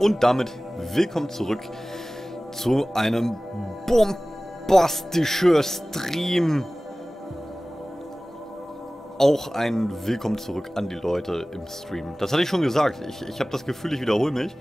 Und damit willkommen zurück zu einem bombastischen Stream. Auch ein Willkommen zurück an die Leute im Stream. Das hatte ich schon gesagt. Ich, ich habe das Gefühl, ich wiederhole mich.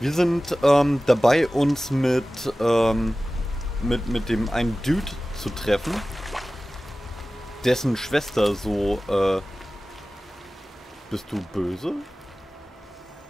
Wir sind ähm, dabei, uns mit, ähm, mit, mit dem einen Dude zu treffen, dessen Schwester so, äh, bist du böse?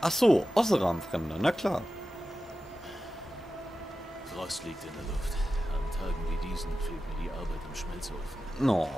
Ach so, Osseram-Fremder, na klar. Frost liegt in der Luft. An Tagen wie diesen fehlt mir die Arbeit im Schmelzofen. No.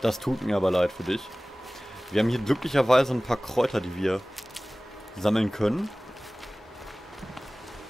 Das tut mir aber leid für dich. Wir haben hier glücklicherweise ein paar Kräuter, die wir sammeln können.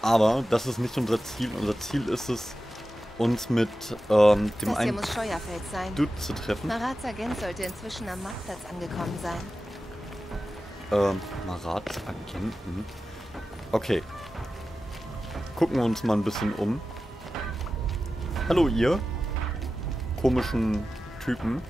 Aber das ist nicht unser Ziel. Unser Ziel ist es, uns mit ähm, dem Das hier einen muss Scheuerfeld sein. Dude zu treffen. Marats Agent sollte inzwischen am Marktplatz angekommen sein. Ähm, Marats Agenten. Okay. Gucken wir uns mal ein bisschen um. Hallo ihr. Komischen Typen.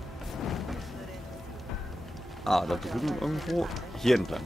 Ah, da drüben irgendwo. Hier entlang.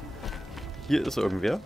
Hier ist irgendwer.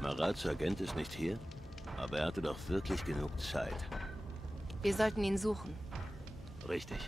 Marats Agent ist nicht hier, aber er hatte doch wirklich genug Zeit. Wir sollten ihn suchen. Richtig.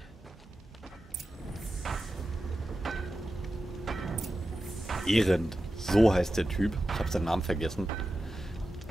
Ehrend. So heißt der Typ. Ich habe seinen Namen vergessen.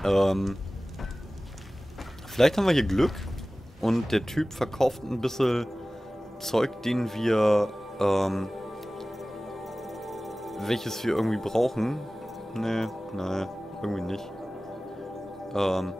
Ähm, vielleicht haben wir hier Glück und der Typ verkauft ein bisschen Zeug, den wir, ähm, welches wir irgendwie brauchen. Nee, nee, irgendwie nicht. Ähm,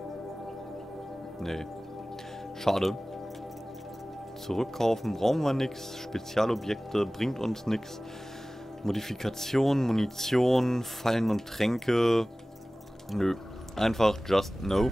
nee. Schade. Zurückkaufen brauchen wir nichts. Spezialobjekte bringt uns nichts. Modifikation, Munition, Fallen und Tränke. Nö. Einfach just no.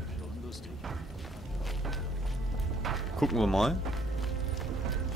Gucken wir mal.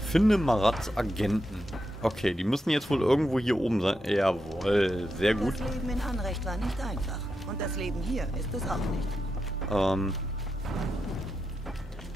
Finde Marats Agenten. Okay, die müssen jetzt wohl irgendwo hier oben sein. Jawohl, sehr gut. Das Leben in Anrecht war nicht einfach. Und das Leben hier ist es auch nicht. Ähm,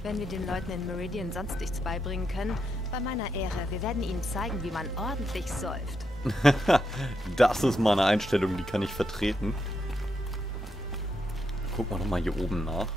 Wenn wir den Leuten in Meridian sonst nichts beibringen können, bei meiner Ehre, wir werden ihnen zeigen, wie man ordentlich säuft. das ist mal eine Einstellung, die kann ich vertreten. Gucken wir doch mal hier oben nach.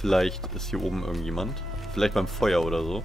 Vielleicht ist hier oben irgendjemand. Vielleicht beim Feuer oder so.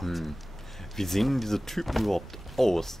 Hm. Wie sehen diese Typen überhaupt aus?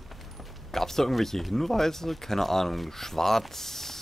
Gab es da irgendwelche Hinweise? Keine Ahnung. Schwarz,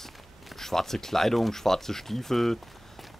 schwarze Kleidung, schwarze Stiefel,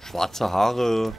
schwarze Haare,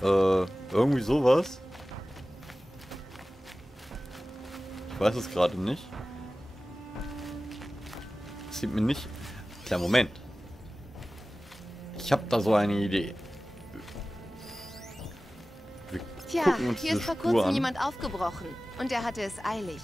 äh, irgendwie sowas. Ich weiß es gerade nicht. Sieht mir nicht... Kleiner Moment. Ich habe da so eine Idee. Wir Tja, hier ist vor kurzem an. jemand aufgebrochen. Und er hatte es eilig.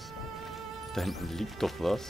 Da hinten liegt doch was.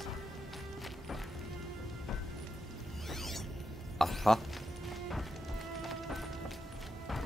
Aha.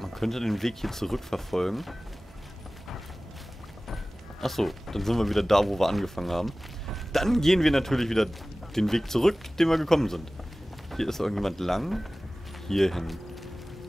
Man könnte den Weg hier zurückverfolgen. Achso, dann sind wir wieder da, wo wir angefangen haben. Dann gehen wir natürlich wieder den Weg zurück, den wir gekommen sind. Hier ist irgendjemand lang. Hier hin.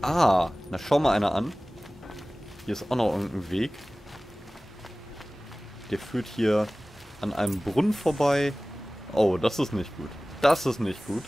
Ah, na schau mal einer an. Hier ist auch noch irgendein Weg. Der führt hier an einem Brunnen vorbei. Oh, das ist nicht gut. Das ist nicht gut.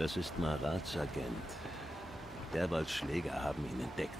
Das ist Marats Agent. Derwalds Schläger haben ihn entdeckt.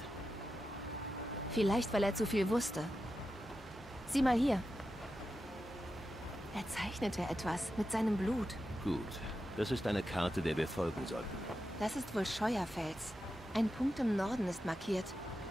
Vielleicht, weil er zu viel wusste. Sieh mal hier. Er zeichnete etwas mit seinem Blut. Gut. Das ist eine Karte, der wir folgen sollten. Das ist wohl Scheuerfels. Ein Punkt im Norden ist markiert.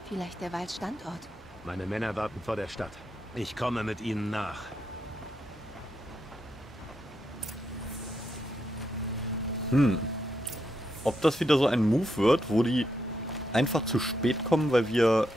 Vielleicht der Waldstandort. Meine Männer warten vor der Stadt. Ich komme mit ihnen nach. Hm. Ob das wieder so ein Move wird, wo die einfach zu spät kommen, weil wir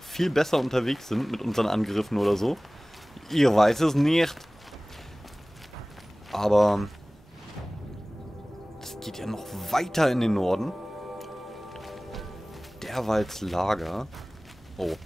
viel besser unterwegs sind mit unseren Angriffen oder so. Ihr weiß es nicht. Aber das geht ja noch weiter in den Norden. Derwalds Lager. Oh.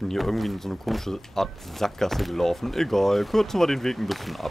bin hier irgendwie in so eine komische Art Sackgasse gelaufen. Egal, kürzen wir den Weg ein bisschen ab.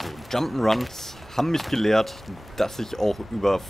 So, Jump'n'Runs haben mich gelehrt, dass ich auch über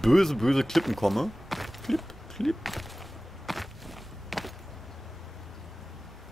böse, böse Klippen komme. Klipp, klipp.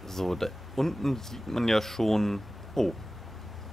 So, da unten sieht man ja schon... Oh,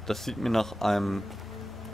das sieht mir nach einem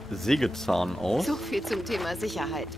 Sägezahn aus. So viel zum Thema Sicherheit.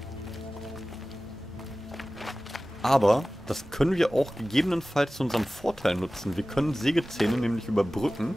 Aber das können wir auch gegebenenfalls zu unserem Vorteil nutzen. Wir können Sägezähne nämlich überbrücken.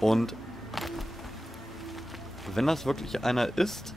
Und wenn das wirklich einer ist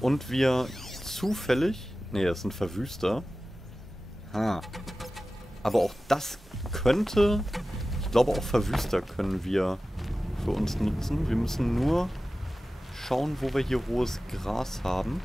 und wir zufällig... Nee, das sind Verwüster. Ha. Aber auch das könnte... Ich glaube auch Verwüster können wir für uns nutzen. Wir müssen nur schauen, wo wir hier hohes Gras haben.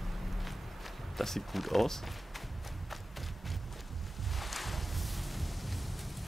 Das sieht gut aus.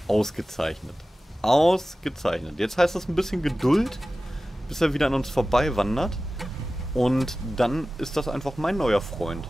Ausgezeichnet. Ausgezeichnet. Jetzt heißt das ein bisschen Geduld, bis er wieder an uns vorbei wandert. Und dann ist das einfach mein neuer Freund.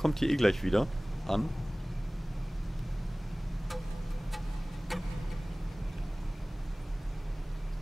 Kommt hier eh gleich wieder an.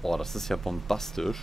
Boah, das ist ja bombastisch.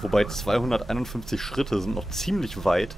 Wobei 251 Schritte sind noch ziemlich weit.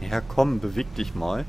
Ja, komm, beweg dich mal.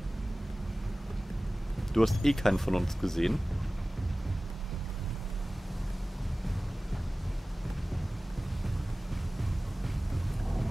Du hast eh keinen von uns gesehen.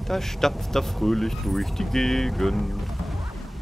Da stapft er fröhlich durch die Gegend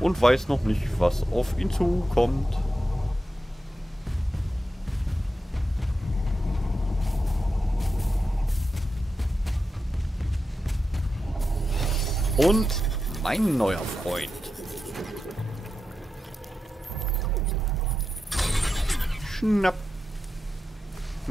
und weiß noch nicht, was auf ihn zukommt. Und mein neuer Freund. Schnapp.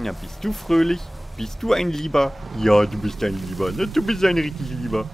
Ja, bist du fröhlich? Bist du ein Lieber? Ja, du bist ein Lieber. Ne? Du bist ein richtig Lieber.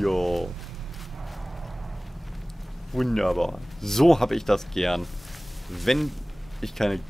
Ja. Wunderbar. So habe ich das gern. Wenn ich keine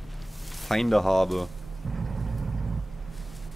Feinde habe.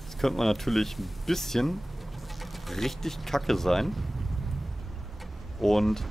Das könnte man natürlich ein bisschen richtig kacke sein. Und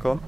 komm.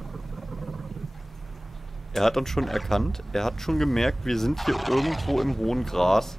Er hat uns schon erkannt. Er hat schon gemerkt, wir sind hier irgendwo im hohen Gras.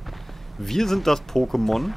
Wir sind das Pokémon.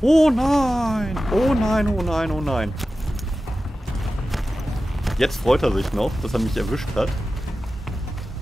Oh nein! Oh nein, oh nein, oh nein. Jetzt freut er sich noch, dass er mich erwischt hat.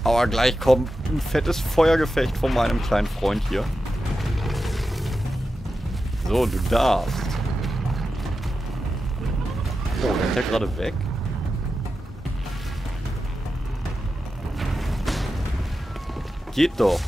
Aber gleich kommt ein fettes Feuergefecht von meinem kleinen Freund hier. So, du darfst. Oh, rennt er gerade weg? Geht doch.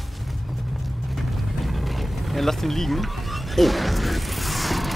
Ja, lass ihn liegen. Oh.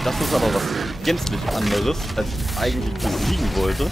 Das ist aber was gänzlich anderes, als ich eigentlich besiegen wollte.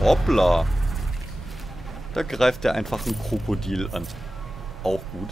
Hoppla. Da greift er einfach ein Krokodil an. Auch gut.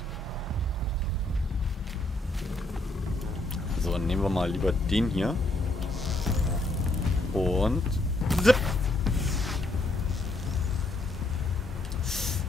So, dann nehmen wir mal lieber den hier. Und... Zip.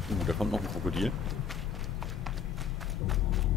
Uh, da kommt noch ein Krokodil.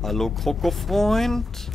Hallo Krokofreund.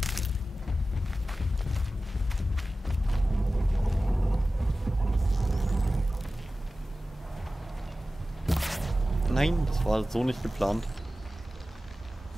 Nein, das war so nicht geplant.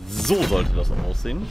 So sollte das aussehen.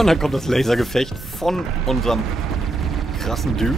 Und dann kommt das Lasergefecht von unserem krassen Dude.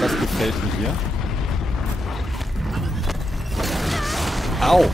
Das gefällt mir hier. Au!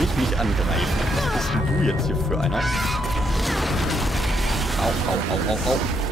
Nicht mich angreifen. Was bist denn du jetzt hier für einer? Au, au, au, au, au.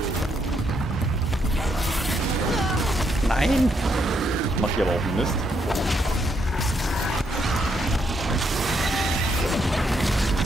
Nein! Ich mach hier aber auch Mist.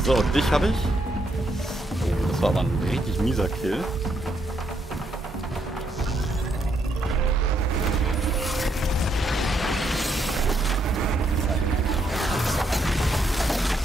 So, dich habe ich. Oh, das war aber ein richtig mieser Kill.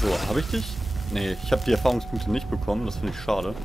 So, habe ich dich? Nee, ich habe die Erfahrungspunkte nicht bekommen. Das finde ich schade.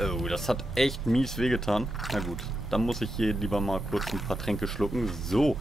Oh, das hat echt mies wehgetan. Na gut, dann muss ich hier lieber mal kurz ein paar Tränke schlucken. So.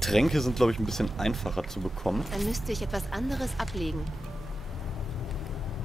Tränke sind, glaube ich, ein bisschen einfacher zu bekommen. Dann müsste ich etwas anderes ablegen.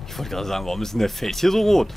Ich wollte gerade sagen, warum ist denn der Fels hier so rot?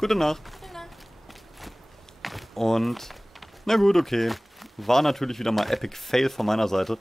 Gute Nacht. Und, na gut, okay. War natürlich wieder mal Epic Fail von meiner Seite.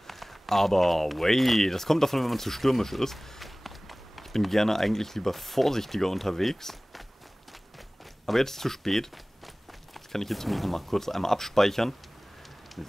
Aber, way, das kommt davon, wenn man zu stürmisch ist. Ich bin gerne eigentlich lieber vorsichtiger unterwegs. Aber jetzt ist zu spät. Jetzt kann ich hier zumindest noch mal kurz einmal abspeichern.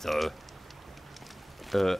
So. Äh,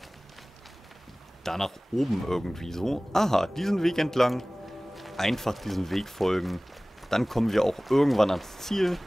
da nach oben irgendwie so. Aha, diesen Weg entlang. Einfach diesen Weg folgen. Dann kommen wir auch irgendwann ans Ziel.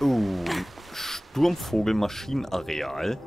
Uh, Sturmvogel-Maschinenareal.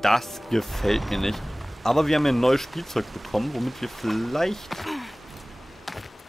Das gefällt mir nicht. Aber wir haben ja ein neues Spielzeug bekommen, womit wir vielleicht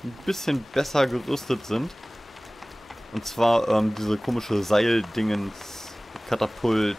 ein bisschen besser gerüstet sind. Und zwar ähm, diese komische Seildingens, Katapult,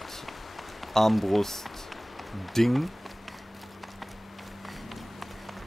Armbrust, Ding.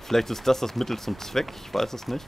Vielleicht ist das das Mittel zum Zweck, ich weiß es nicht.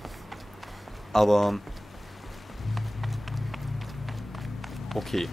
Aber... Okay.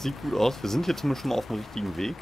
Sieht gut aus. Wir sind hier zumindest schon mal auf dem richtigen Weg.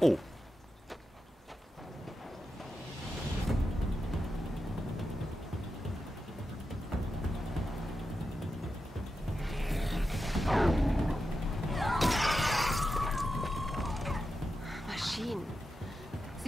Oh.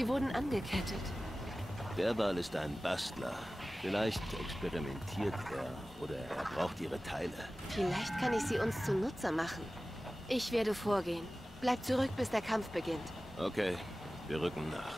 Sie wurden angekettet. Berbal ist ein Bastler. Vielleicht experimentiert er oder er braucht ihre Teile. Vielleicht kann ich sie uns zunutze machen. Ich werde vorgehen. Bleib zurück, bis der Kampf beginnt. Okay, wir rücken nach.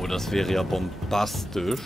Oh, das wäre ja bombastisch.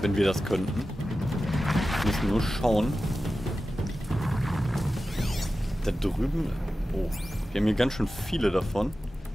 Wenn wir das könnten. Wir müssen nur schauen. Da drüben... Oh, wir haben hier ganz schön viele davon.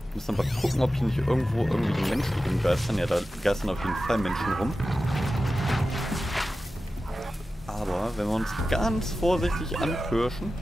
Wir müssen aber gucken, ob hier nicht irgendwo irgendwie die Menschen rumgeistern. Ja, da geistern auf jeden Fall Menschen rum. Aber wenn wir uns ganz vorsichtig anpirschen...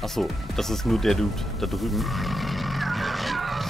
Achso, das ist nur der Dude da drüben.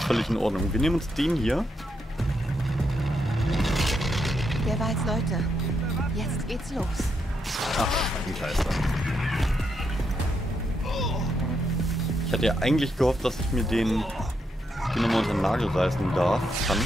Völlig in Ordnung. Wir nehmen uns den hier. War als Leute. Jetzt geht's los. Ach, Scheibenkleister. Ich hatte ja eigentlich gehofft, dass ich mir den, den nochmal unter den Nagel reißen darf. Kann.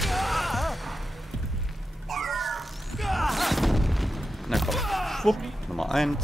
Na komm. Schwupp. Nummer 1.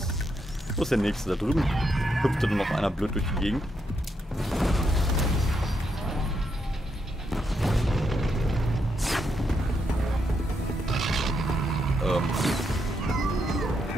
Wo ist der nächste? Da drüben hüpfte nur noch einer blöd durch die Gegend.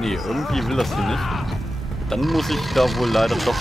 Nee, irgendwie will das hier nicht. Dann muss ich da wohl leider doch...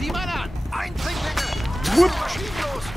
Sieh mal an!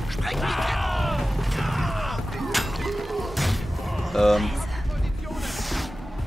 Spreng die ähm,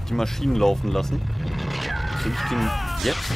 die Maschinen laufen lassen. Krieg ich den jetzt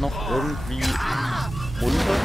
noch irgendwie runter?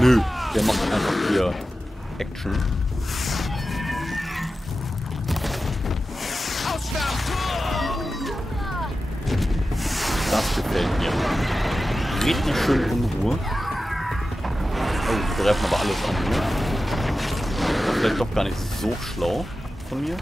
Nö, der macht einfach hier Action. Das gefällt mir. Richtig schön Unruhe. Oh, die greifen aber alles an. Ne? War vielleicht doch gar nicht so schlau von mir.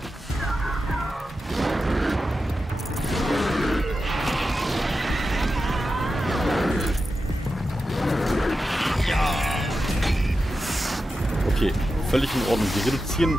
Okay, völlig in Ordnung. Wir reduzieren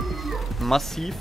massiv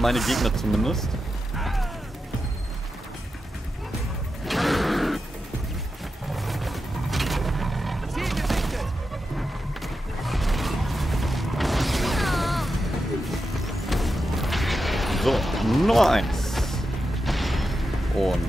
meine Gegner zumindest. Nummer 1. Und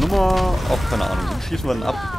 Nummer, auch keine Ahnung, wie schießen wir denn ab?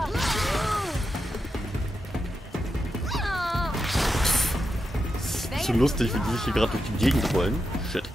zu lustig, wie die sich hier gerade durch die Gegend rollen. Shit.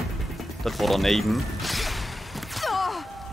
Das war daneben.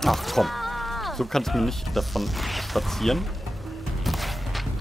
Ach komm. So kannst du nicht davon spazieren.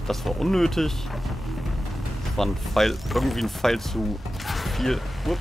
Das war unnötig. Das war ein Pfeil, irgendwie ein Pfeil zu viel. Upp.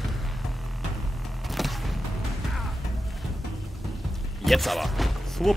Jetzt aber. Swoop.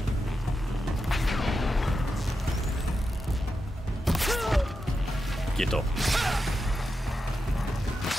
Geht doch.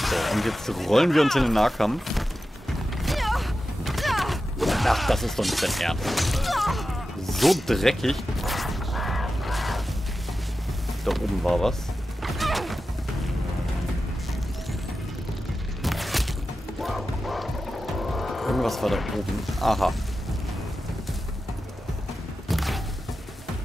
So, und jetzt rollen wir uns in den Nahkampf. Ach, das ist doch nicht dein Ernst. So dreckig. Da oben war was. Irgendwas war da oben. Aha.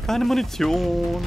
Keine Munition.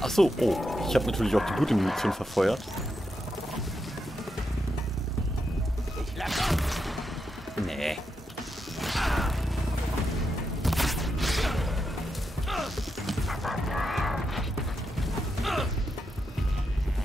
Ach so, oh. Ich habe natürlich auch die gute Munition verfeuert. Nee.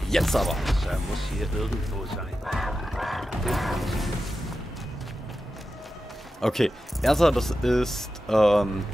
Jetzt aber. Er muss hier irgendwo sein. Okay, Ersa, das ist ähm,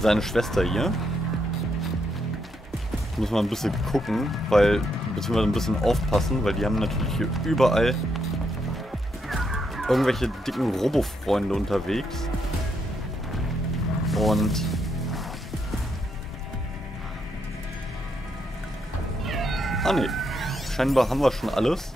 seine Schwester hier. Muss man ein bisschen gucken, weil, beziehungsweise ein bisschen aufpassen, weil die haben natürlich hier überall irgendwelche dicken Robo-Freunde unterwegs. Und Ah ne, scheinbar haben wir schon alles.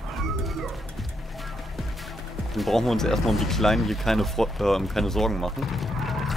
Dann brauchen wir uns erstmal um die Kleinen hier keine, Fro äh, keine Sorgen machen.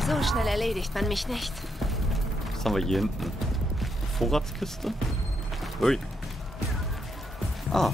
So schnell erledigt man mich nicht. Was haben wir hier hinten? Vorratskiste? Ui. Ah.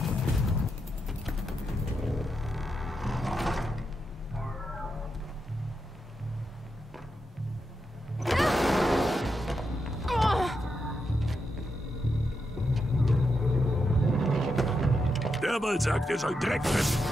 Der Wald sagt, ihr sollt Dreck fressen.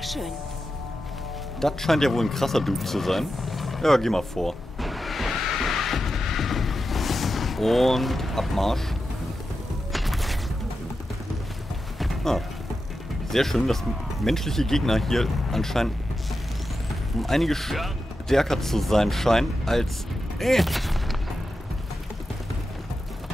Na schön. Das scheint ja wohl ein krasser Dude zu sein. Ja, geh mal vor. Und Abmarsch. Ah. Sehr schön, dass menschliche Gegner hier anscheinend um einige stärker zu sein scheinen als äh,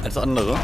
als andere.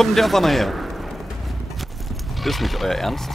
Kommt denn der auf einmal her? Ist nicht euer Ernst?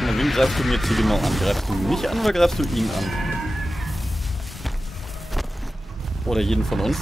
Na, wen greifst du mir jetzt hier genau an? Greifst du mich an oder greifst du ihn an? Oder jeden von uns?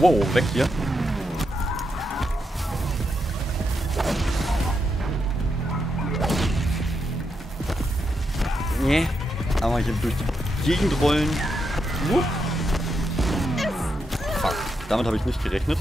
Wow, weg hier. Nee. Einmal hier durch die Gegend rollen. Wupp. Fuck. Damit habe ich nicht gerechnet.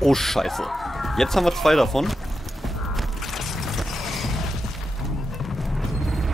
Oh, scheiße. Jetzt haben wir zwei davon.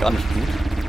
Gar nicht gut.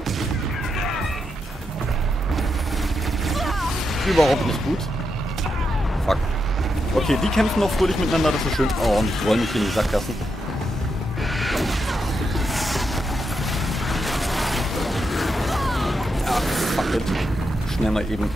Überhaupt nicht gut. Fuck. Okay, die kämpfen noch fröhlich miteinander, das ist schön. Oh, und ich roll mich in die Sackgassen. Ah, fuck it. Schnell mal eben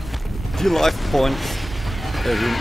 die Life Points erhöhen.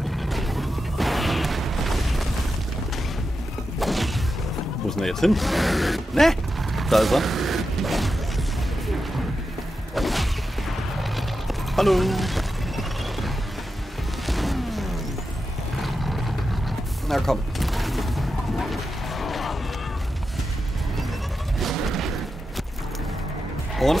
Und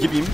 gib ihm.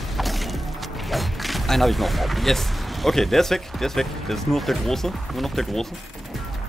Einen habe ich noch. Yes. Okay, der ist weg. Der ist weg. Der ist nur noch der Große. Nur noch der Große.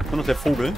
Nur noch der Vogel.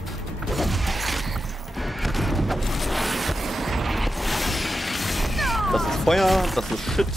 Das ist Feuer. Das ist Shit.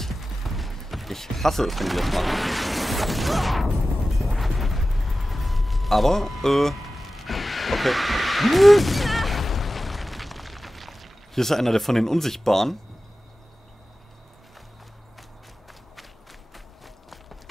Ich hasse es, wenn die das machen. Aber, äh... Okay. Hier ist einer der von den Unsichtbaren.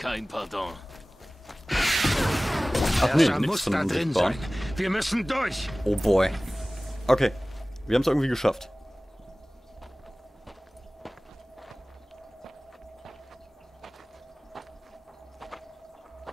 Kein Pardon. Ach nee, nichts von drin sein. Wir müssen durch. Oh boy. Okay. Wir haben es irgendwie geschafft.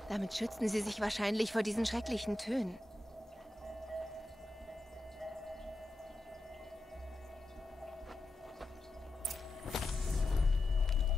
Damit schützten sie sich wahrscheinlich vor diesen schrecklichen Tönen.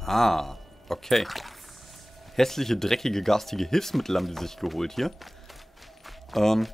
Ah, okay. Hässliche, dreckige, garstige Hilfsmittel haben die sich geholt hier. Ähm,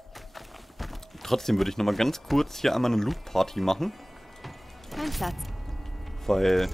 trotzdem würde ich nochmal ganz kurz hier einmal eine Loot-Party machen. Mein Platz. Weil,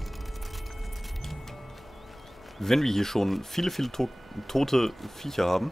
wenn wir hier schon viele, viele to tote Viecher haben,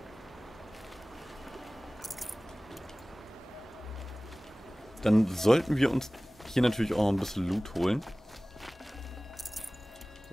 dann sollten wir uns hier natürlich auch noch ein bisschen Loot holen.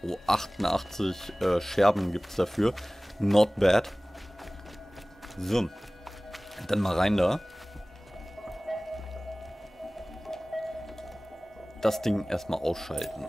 Oh, 88 äh, Scherben gibt es dafür. Not bad. So. Dann mal rein da. Das Ding erstmal ausschalten.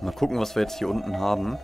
Mal gucken, was wir jetzt hier unten haben.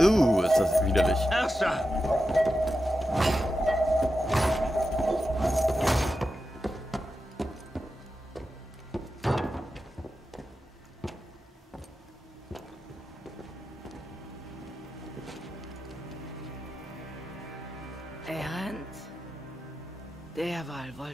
Uh, ist das widerlich. Erster.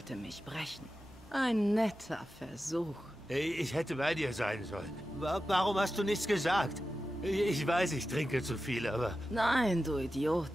Wollte mich brechen. Ein netter Versuch. Ich hätte bei dir sein sollen. Wa- Warum hast du nichts gesagt? Ich weiß, ich trinke zu viel, aber... Nein, du Idiot.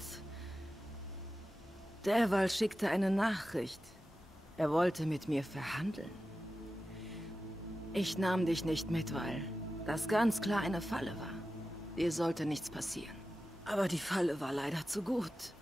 Der Wal schickte eine Nachricht. Er wollte mit mir verhandeln. Ich nahm dich nicht mit, weil das ganz klar eine Falle war. Dir sollte nichts passieren. Aber die Falle war leider zu gut.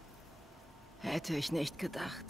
Hätte ich nicht gedacht.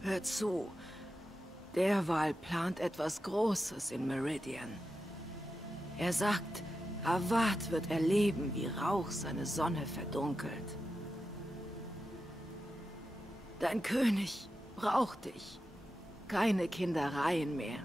Hör zu. Der Wal plant etwas Großes in Meridian. Er sagt, Avad wird erleben, wie Rauch seine Sonne verdunkelt. Dein König braucht dich. Keine Kindereien mehr.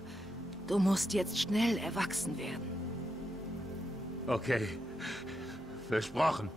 Du musst jetzt schnell erwachsen werden. Okay. Versprochen.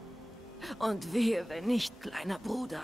Und wehe, wenn nicht, kleiner Bruder.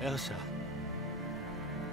Erster.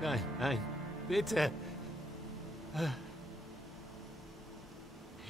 Nein, nein. Bitte.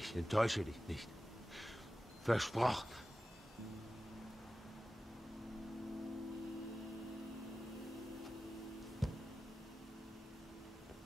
Ich enttäusche dich nicht. Versprochen.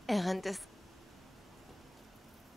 Errant, es...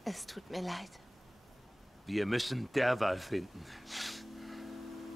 Es tut mir leid. Wir müssen Derwal finden.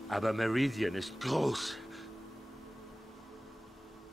Aber Meridian ist groß.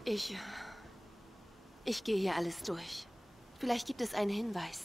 Ich... Ich gehe hier alles durch. Vielleicht gibt es einen Hinweis.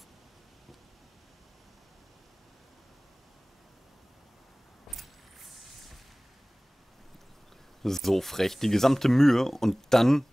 So frech. Die gesamte Mühe und dann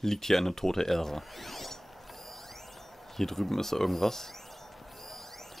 liegt hier eine tote Ära. Hier drüben ist irgendwas.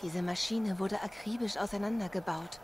Diese Maschine wurde akribisch auseinandergebaut.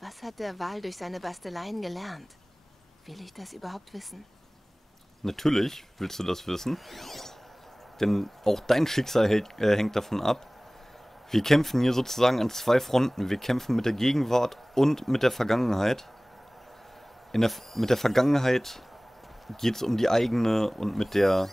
Was hat der Wal durch seine Basteleien gelernt? Will ich das überhaupt wissen? Natürlich willst du das wissen. Denn auch dein Schicksal hält, äh, hängt davon ab. Wir kämpfen hier sozusagen an zwei Fronten. Wir kämpfen mit der Gegenwart und mit der Vergangenheit. Der, mit der Vergangenheit geht es um die eigene und mit der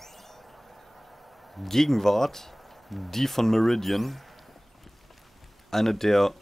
Gegenwart, die von Meridian, eine der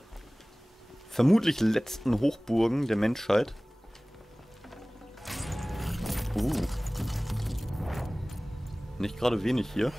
vermutlich letzten Hochburgen der Menschheit. Uh. Nicht gerade wenig hier.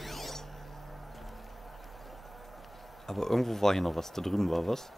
Aber irgendwo war hier noch was. Da drüben war was.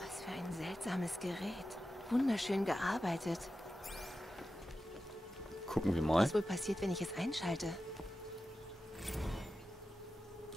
Was für ein seltsames Gerät. Wunderschön gearbeitet. Gucken wir mal. Was wohl passiert, wenn ich es einschalte?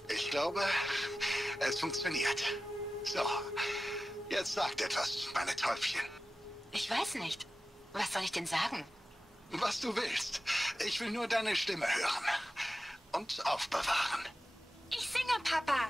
Ich glaube, es funktioniert. So, jetzt sagt etwas, meine Täubchen. Ich weiß nicht. Was soll ich denn sagen? Was du willst. Ich will nur deine Stimme hören. Und aufbewahren. Ich singe, Papa.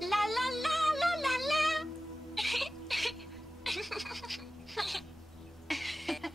La la la la la la.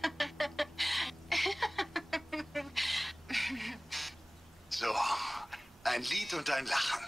ein Lied und ein Lachen.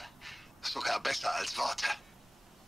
Sogar besser als Worte.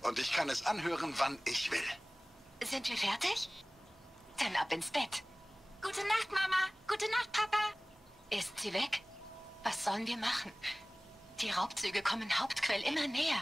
Und ich kann es anhören, wann ich will. Sind wir fertig? Dann ab ins Bett. Gute Nacht, Mama. Gute Nacht, Papa. Ist sie weg? Was sollen wir machen? Die Raubzüge kommen Hauptquell immer näher.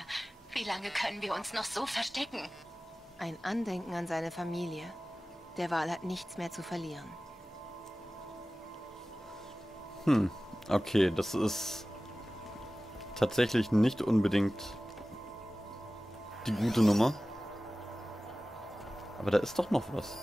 Wie lange können wir uns noch so verstecken? Ein Andenken an seine Familie. Der Wal hat nichts mehr zu verlieren. Okay, das ist tatsächlich nicht unbedingt die gute Nummer. Aber da ist doch noch was.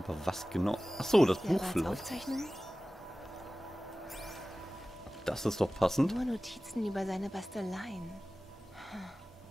Aber was genau? Ach so, das Buch vielleicht. Das ist doch passend. Nur Notizen über seine Basteleien.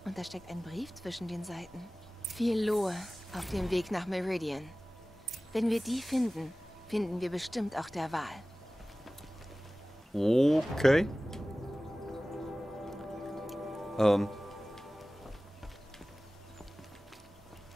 Und da steckt ein Brief zwischen den Seiten. Viel Lohe auf dem Weg nach Meridian. Wenn wir die finden, finden wir bestimmt auch der Wal. Okay. Ähm.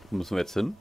Wo müssen wir jetzt hin?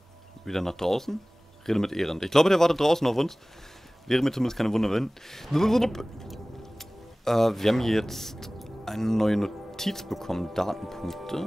Wieder nach draußen? Rede mit Ehrend. Ich glaube, der wartet draußen auf uns. Wäre mir zumindest keine Wunder, wenn. Äh, wir haben hier jetzt eine neue Notiz bekommen. Datenpunkte.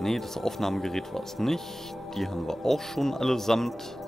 Nee, das Aufnahmegerät war es nicht. Die haben wir auch schon allesamt.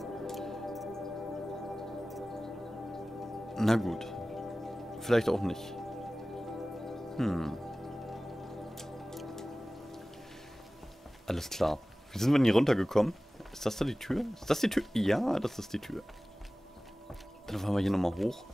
Na gut. Vielleicht auch nicht. Hm. Alles klar. Wie sind wir denn hier runtergekommen? Ist das da die Tür? Ist das die Tür? Ja, das ist die Tür. Dann fahren wir hier nochmal hoch.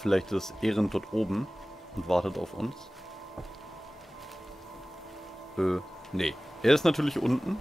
Vielleicht ist Ehren dort oben und wartet auf uns. Äh, nee. Er ist natürlich unten.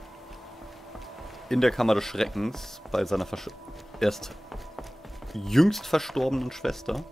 In der Kammer des Schreckens bei seiner Versch erst jüngst verstorbenen Schwester.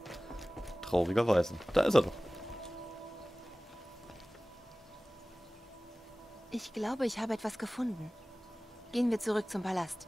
Traurigerweise. Da ist er doch. Ich glaube, ich habe etwas gefunden. Gehen wir zurück zum Palast.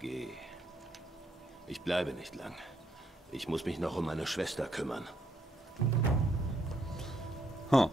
Geh. Ich bleibe nicht lang. Ich muss mich noch um meine Schwester kümmern. Huh.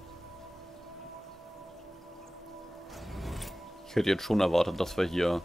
Ich hätte jetzt schon erwartet, dass wir hier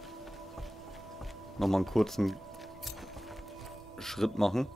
nochmal einen kurzen Schritt machen.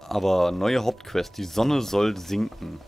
Aber neue Hauptquest. Die Sonne soll sinken.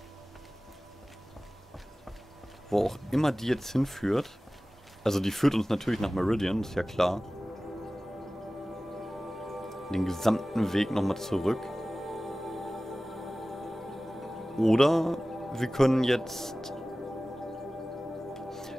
Wo auch immer die jetzt hinführt. Also die führt uns natürlich nach Meridian, ist ja klar. Den gesamten Weg nochmal zurück. Oder wir können jetzt...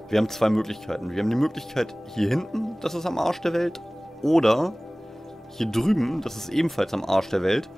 Wir haben zwei Möglichkeiten. Wir haben die Möglichkeit hier hinten, das ist am Arsch der Welt. Oder hier drüben, das ist ebenfalls am Arsch der Welt.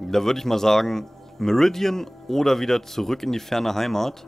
Da würde ich mal sagen, Meridian oder wieder zurück in die ferne Heimat.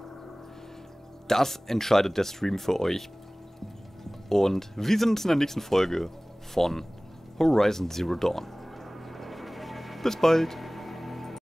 Das entscheidet der Stream für euch. Und wir sehen uns in der nächsten Folge von Horizon Zero Dawn. Bis bald.